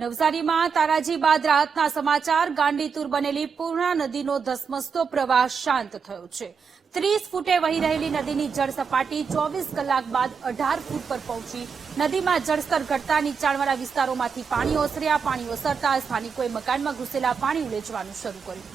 નવસારીમાં તારાજી બાદ રાહતના સમાચાર ગાંડીતુર બનેલી પૂર્ણા નદીનો ધસમસતો પ્રવાહ શાંત થયો છે. ત્રીસ ફૂટે વહી રહેલી નદીની જળ સપાટી ચોવીસ કલાક બાદ અઢાર ફૂટ પર પહોંચી. નદીમાં જળસ્તર ઘટતા નીચાણવાળા વિસ્તારોમાંથી પાણી ઓસર્યા પાણી ઓસરતા સ્થાનિકોએ મકાનમાં ઘૂસેલા પાણી ઉલેચવાનું શરૂ કર્યું.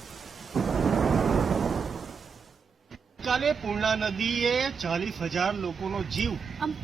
કાલે પૂર્ણા નદીએ ચાલીસ હજાર લોકોનો જીવ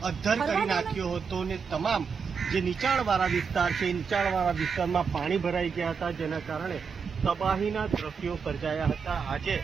અદ્ધર કરી નાખ્યો હતો ને તમામ જે નીચાણવાળા વિસ્તાર છે, એ નીચાણવાળા વિસ્તારમાં પાણી ભરાઈ ગયા હતા, જેના કારણે તબાહીના દ્રશ્યો સર્જાયા હતા. આજે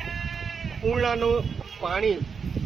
પૂર્ણાનું પાણી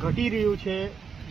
ઘટી રહ્યું છે.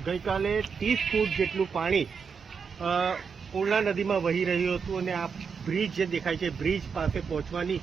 ગઈકાલે ત્રીસ ફૂટ જેટલું પાણી પૂર્ણા નદીમાં વહી રહ્યું હતું અને આ બ્રિજ જે દેખાય છે બ્રિજ પાસે પહોંચવાની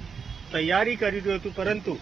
તૈયારી કરી રહ્યું હતું. પરંતુ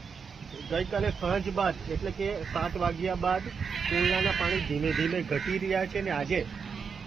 ગઈકાલે સાંજ બાદ, એટલે કે સાત વાગ્યા બાદ પૂર્ણાના પાણી ધીમે ધીમે ઘટી રહ્યા છે અને આજે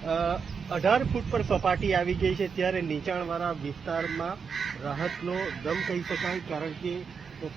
અઢાર ફૂટ પર સપાટી આવી ગઈ છે ત્યારે નીચાણવાળા વિસ્તારમાં રાહતનો દમ કહી શકાય, કારણ કે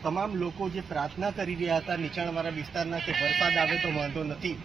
તમામ લોકો જે પ્રાર્થના કરી રહ્યા હતા નીચાણવાળા વિસ્તારના કે વરસાદ આવે તો વાંધો નથી,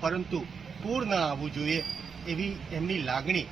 પરંતુ પૂર ન આવવું જોઈએ એવી એમની લાગણી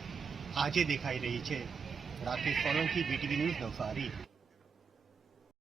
આજે દેખાઈ રહી છે. Rakesh Solanki BTV news Navsari.